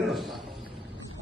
నేను వస్తాను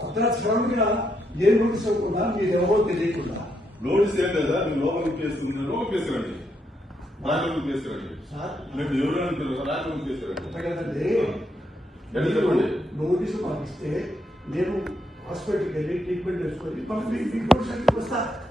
అర్ధరాత్రి శ్రవణిగా ఏ నోటీస్ ఇవ్వకుండా మీరు ఎవరో తెలియకుండా. నోటీస్ ఏం లేదా? నేను లోపలికి కేసుకుంటే లోపలికి తీసుకురండి రాజలోకి సార్. మీకు ఎవరు అంటారు రాజలోకి ఎక్కడ చెప్పండి? నోటీసు పంపిస్తే నేను హాస్పిటల్కి వెళ్ళి ట్రీట్మెంట్ చేసుకొని మళ్ళీ మీ- మీ కోర్టు సెంటర్కి వస్తా.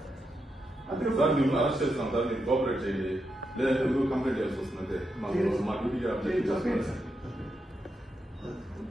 అంతే సార్ అరెస్ట్ చేస్తాం సార్. మీరు కోఆపరేట్ చేయండి. లేదంటే మీరు కంప్లైంట్ చేయాల్సి వస్తుంది. అంతే. మాకు మా డ్యూటీకి అప్డేట్ నేను చెప్పేది చేస్తాం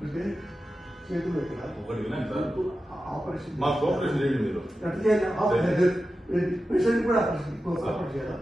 అంటే చేతులు ఎక్కడ ఒకటి వినండి సార్. ఆపరేషన్ మా కోఆపరేషన్ చేయండి మీరు. ఎట్లా చేయాలి? ఆపరేషన్ పేషెంట్ కూడా ఆపరేషన్ ఆపరేషన్ చేయాలా?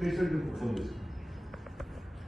పేషెంట్ ఫోన్ చేసి.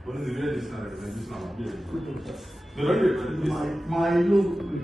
కొన్ని వీడియో తీస్తున్నారండి మేము చూసినాము కూర్చోండి సార్. మీరు రండి రండి, మా please. మా ఇల్లు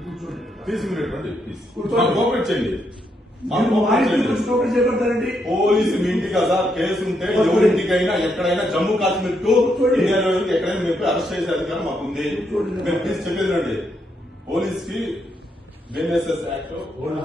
కూర్చోండి. ప్లీజ్ మీరు రండి ప్లీజ్. కూర్చోండి. మాకు కోఆపరేట్ చేయండి. మాకు మీరు మా కోఆపరేట్ ఇంటికి చేయండి. వచ్చి కోఆపరేట్ చేయబడతారండి పోలీసు మీ ఇంటి కదా కేసు ఉంటే ఎవరింటికైనా ఎక్కడైనా జమ్మూ కాశ్మీర్ టు. ఇండియాలో ఎక్కడైనా మేము అరెస్ట్ చేసే అధికారం మాకు ఉంది. మేము ప్లీజ్ చెప్పేది రండి పోలీస్కి బిఎన్ఎస్ఎస్ యాక్ట్ ఓల్డ్